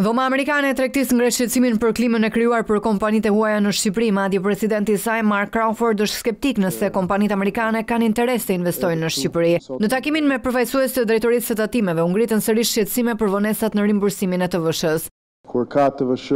Dhoma Amerikane e Tregtisë ngre shqetësimin për klimën e krijuar për kompanitë e huaja në Shqipëri, madje presidenti i saj Mark Crawford është skeptik nëse kompanitë amerikane kanë interes të investojnë në Shqipëri. Në takimin me përfaqësues të Drejtorisë së Tatimeve u ngritën sërish shqetësime për vonesat në rimbursimin e TVSH-së. Kur ka tvsh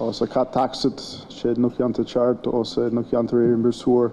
ose ka taksat që nuk janë të qartë ose nuk janë të rimbursuar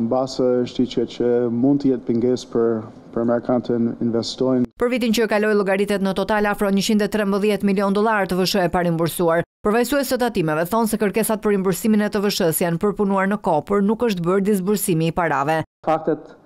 mbase është diçka që mund të jetë pengesë për për amerikanët të investojnë. Për vitin që kaloi llogaritet në total afro njëqind e trembëdhjetë milionë dollarë tvsh e parimbursuar. Përfaqësues të tatimeve thonë se kërkesat për rimbursimin e tvsh-së janë përpunuar në kohë por nuk është bërë disbursimi i parave. Faktet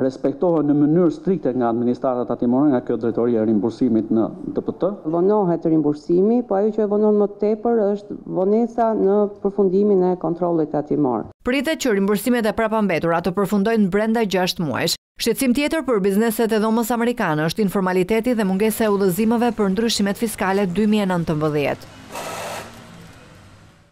respektohen në mënyrë strikte nga administrata tatimore, nga kjo drejtori e rimbursimit në DPT. Vonohet rimbursimi, po ajo që e vonon më tepër është vonesa në përfundimin e kontrollit tatimor. Pritet që rimbursimet e prapambetura të përfundojnë brenda gjashtë muajsh. Shqetësim tjetër për bizneset e Dhomës Amerikane është informaliteti dhe mungesa e udhëzimeve për ndryshimet fiskale dy mijë e nëntëmbëdhjetë.